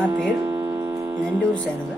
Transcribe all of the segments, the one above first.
నా పేరు నండూరు శారద.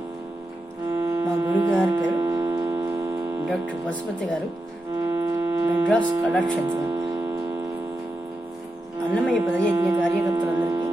మా గురుగారి పేరు డాక్టర్ పశుపతి గారు. మెడ్రాస్ కళాక్షేత్రం. అన్నమయ్య పదయజ్ఞ కార్యకర్తలందరికీ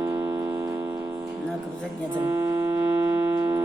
నా కృతజ్ఞతలు.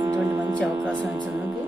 ఇటువంటి మంచి అవకాశం ఇచ్చినందుకు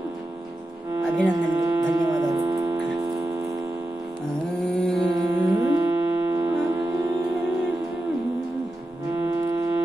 అభినందనలు ధన్యవాదాలు.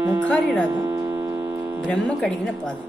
ముఖారి రాగం బ్రహ్మ కడిగిన పాదం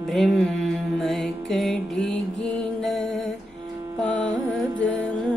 బ్రహ్మ కడిగిన పాదము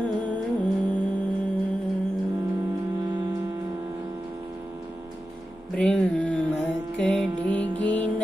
బ్రహ్మ కడిగిన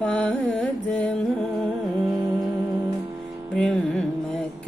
పాదము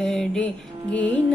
కడిగిన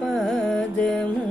పాదము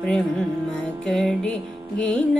బ్రహ్మ కడిగిన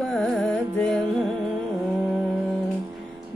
పాదము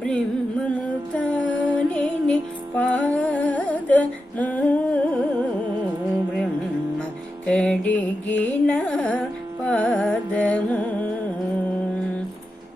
బ్రహ్మము తానేని పాదము బ్రహ్మ కడిగిన పాదము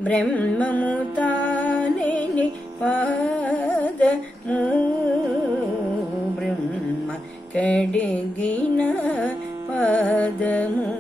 బ్రహ్మము తానేని పాదము బ్రహ్మ కడిగిన పాదము.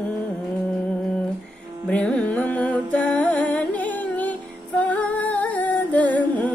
బ్రహ్మము తానేని పాదము.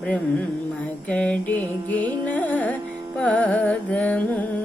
బ్రహ్మ కడిగిన పాదము.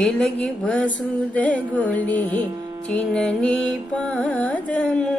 చెలగి వసుద గొలి చిన్న నీ పాదము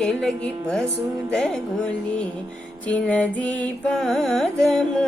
చెలగి వసుద గొలి. చిన్నది పాదము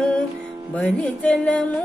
బలితలము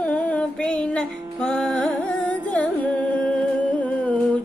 పైన పాదము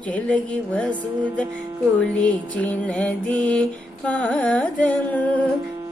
చెలగి వసుద కొలి చిన్నది పాదము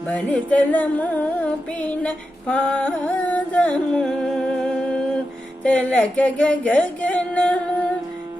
బలితలము పైన పాదము. తలక గగనము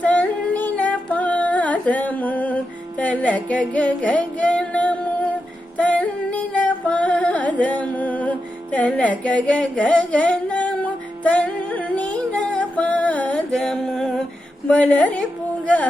తల్లిన పాదము తలక గగనము తల్లిన పాదము తలక గగనము తల్లిన పాదము బలరిపుగా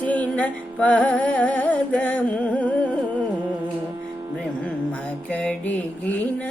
చిన్న పాదము బ్రహ్మ కడిగిన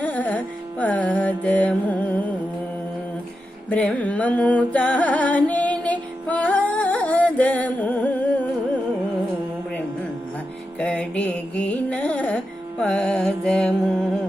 పాదము బ్రహ్మము తానే పాదము బ్రహ్మ కడిగిన పదము.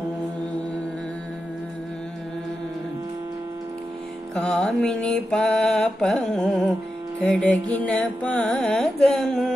కామిని పాపము కడగిన పాదము.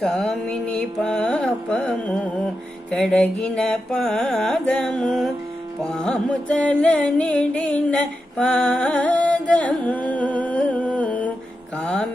కామిని పాపము కడగిన పాదము. పాము తల నిడిన పాదము.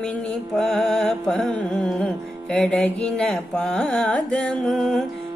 కామిని పాపము కడగిన పాదము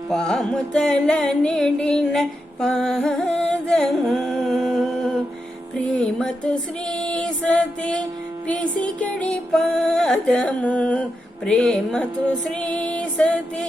పాము తల నిడిన పాదము. ప్రేమతు శ్రీ సతి పిసికడి పాదము ప్రేమతు శ్రీ సతి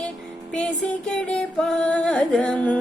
పిసికడి పాదము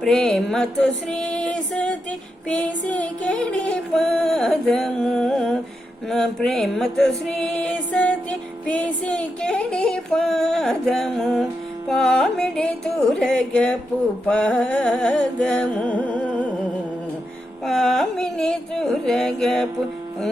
ప్రేమతు శ్రీ సతి పిసికెడి పాదము. ప్రేమత శ్రీ సతి పిసికెడి పాదము పామిడి తురగపు పాదము. పామిని తురగపు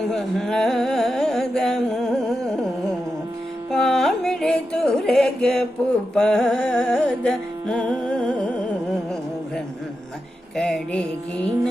పాదము పామిడి తురగపు పాదము. బ్రహ్మ కడిగిన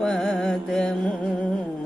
పాదము.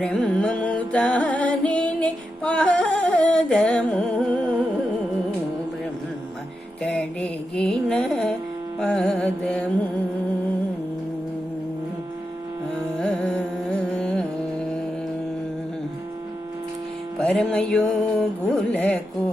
బ్రహ్మము తానిని పాదము. బ్రహ్మ కడిగిన పాదము. పరమయోగులకు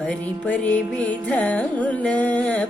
పరిపరి విధముల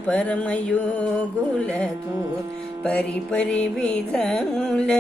పరమయోగులకు పరిపరి విధముల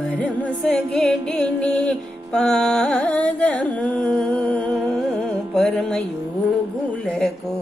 వరము సగడిని పాదము. పరమయోగులకు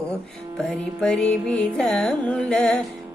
పరిపరి విధముల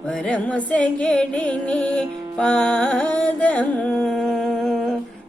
వరముసగెడిని పాదము.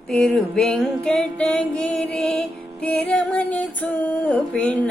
తిరువెంకటగిరి తిరమని చూపిన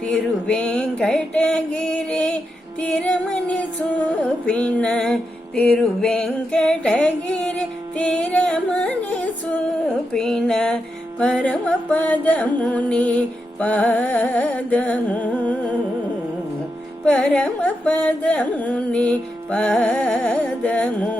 తిరువెంకటగిరి తిరమని చూపిన తిరువెంకటగిరి పరమ పదముని పాదము. పరమ పదముని పాదము.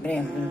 బ్రహ్మ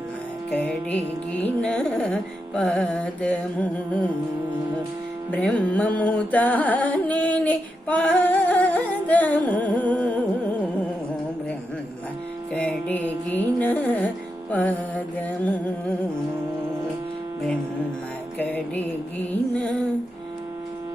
కడిగిన పాదము. బ్రహ్మము తానిని పాదము. బ్రహ్మ కడిగిన పాదము. ಬೆಮ್ಮ ಕಡೆಗಿನ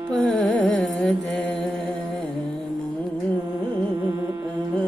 ಪದ